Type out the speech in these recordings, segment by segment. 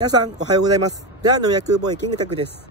皆さん、おはようございます。ダーの役ボーイキングタクです。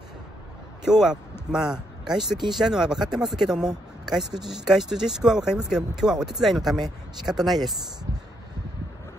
今日は、まあ、外出禁止なのは分かってますけども、外出自外出自粛は分かりますけども、今日はお手伝いのため仕方ないです。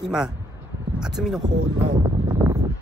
今、厚みの方の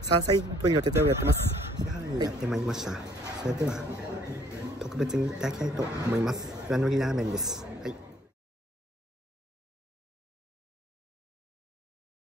山菜採りの手伝いをやってます。はい、やってまいりました。それでは、特別にいただきたいと思います。裏のりラーメンです。はい。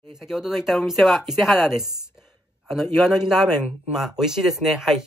えー先ほどのいたお店は伊勢原です。あの、岩のりラーメン、まあ、美味しいですね。はい。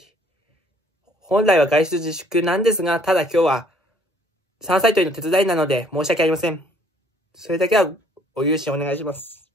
本来は外出自粛なんですが、ただ今日は、山菜採りの手伝いなので申し訳ありません。それだけはお許しお願いします。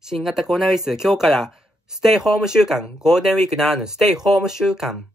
新型コロナウイルス、今日からステイホーム週間、ゴールデンウィークならぬステイホーム週間。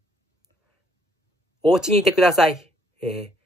お家にいてください。えー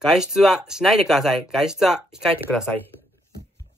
外出はしないでください。外出は控えてください。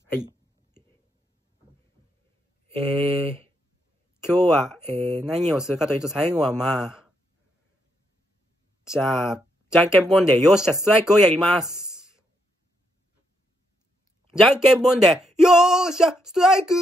はい。えー、今日は、えー、何をするかというと最後はまあ、じゃあ、じゃんけんぽんで、よっしゃ、ストライクをやります。じゃんけんぽんで、よーしゃ、ストライク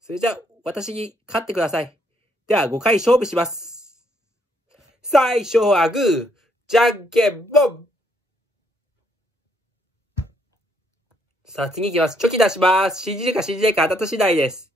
それじゃあ、私に勝ってください。では、5回勝負します。最初はグー、じゃんけんぽん。さあ、次行きます。チョキ出します。信じるか信じないか、あた次第です。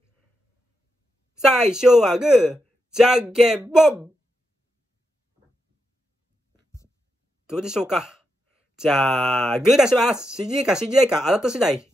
最初はグー、じゃんけんぽん。どうでしょうかじゃあ、グー出します。信じるか信じないか、あなた次第。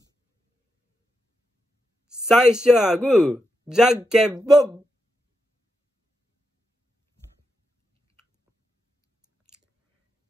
最初はグー、じゃんけんぽん。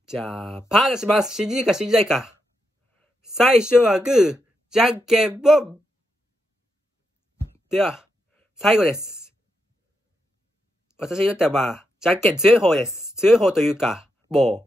じゃあ、パー出します。信じるか信じないか。最初はグー、じゃんけんぽん。では、最後です。私にとってはまあ、じゃんけん強い方です。強い方というか、も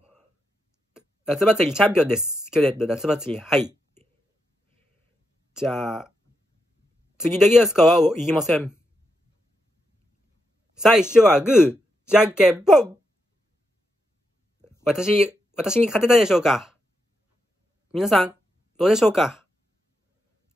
う、夏祭りチャンピオンです。去年の夏祭り、はい。じゃあ、次できますかは言いません。最初はグー、じゃんけんぽん。私、私に勝てたでしょうか？皆さん、どうでしょうか？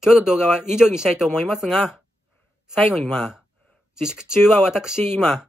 今日の動画は以上にしたいと思いますが、最後にまあ、自粛中は私今、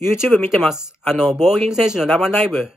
YouTube 見てます。あの、ボーリング選手の生ライブ、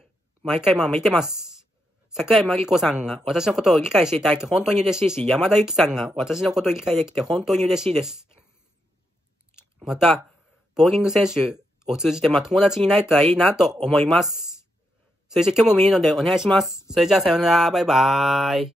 毎回まあ見てます。桜井真理子さんが私のことを理解していただき本当に嬉しいし、山田ゆきさんが私のことを理解できて本当に嬉しいです。また、ボーリング選手を通じてまあ友達になれたらいいなと思います。それじゃ今日も見るのでお願いします。それじゃあさようなら、バイバーイ。